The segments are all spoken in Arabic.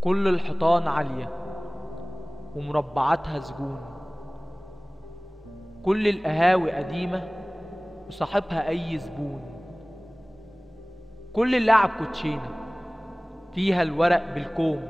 كل الحيطان عالية ومربعاتها سجون. كل القهاوي قديمة وصاحبها أي زبون. كل اللعب كوتشينة فيها الورق بالكوم.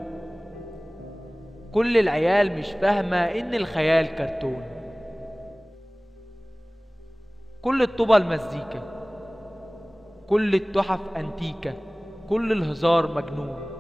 كل العيال مش فاهمة إن الخيال كرتون. كل الطوبة المزيكا. كل التحف أنتيكة كل الهزار مجنون.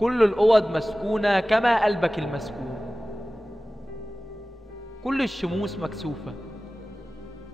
كل الأوض مسكونة كما قلبك المسكون. كل الشموس مكسوفة.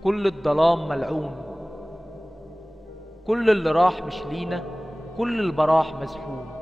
كل الظلام ملعون. كل اللي راح مش لينا كل البراح مزحوم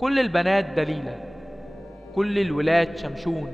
كل البنات دليلة. كل الولاد شمشون.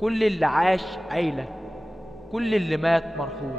كل اللي عاش عيلة. كل اللي مات مرحوم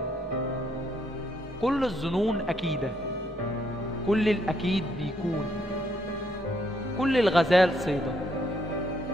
كل الظنون أكيدة. كل الأكيد بيكون. كل الغزال صيدة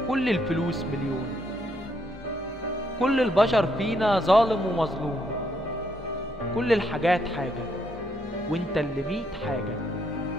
كل الفلوس مليون. كل البشر فينا ظالم ومظلوم. كل الحاجات حاجة. وانت اللي ميت حاجة.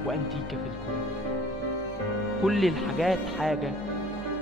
وأنتيكة في الكون. كل الحاجات حاجة.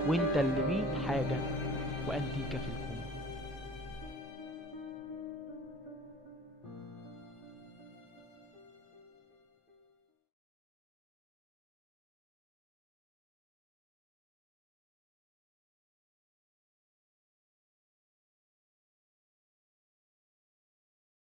وانت اللي ميت حاجة. وأنتيكة في الكون.